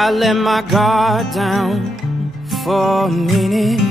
I let my guard down for a minute.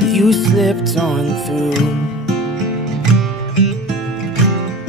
You slipped on through.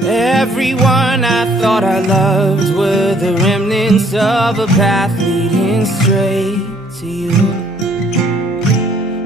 Everyone I thought I loved were the remnants of a path leading straight to you.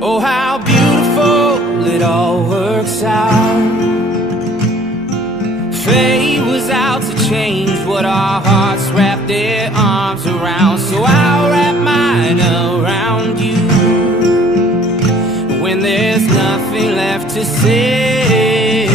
Oh, how beautiful it all works out. Fate was out to change what our hearts wrapped their arms around. So I'll wrap mine around you. When there's nothing left to say,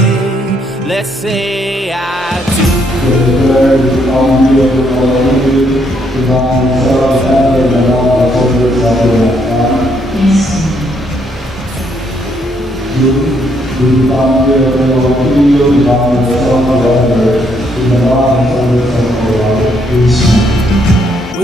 let's say I do.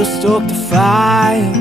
We'll stoke the fire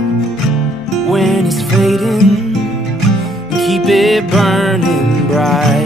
when it's fading and keep it burning bright.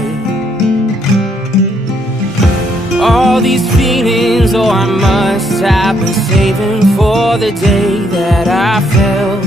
All these feelings, oh, I must have been saving for the day that I fell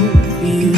you.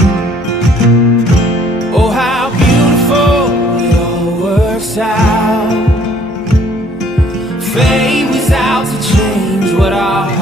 Oh, how beautiful it all works out. Fate was out to change what our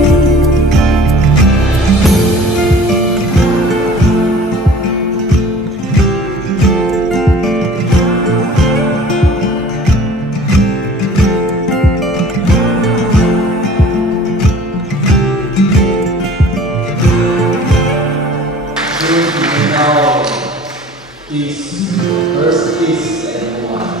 is first is everyone.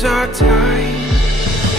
here's our time.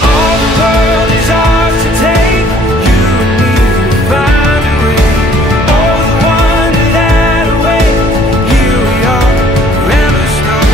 All the world is ours to take. You and me will find a way. All the wonder that awaits Here we are, forever strong.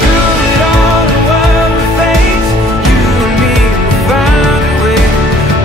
Through it all, the world will face You and me will find a way.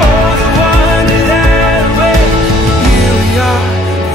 All the wonder that awaits Here we are,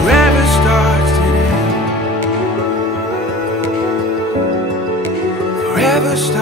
forever starts today. Forever starts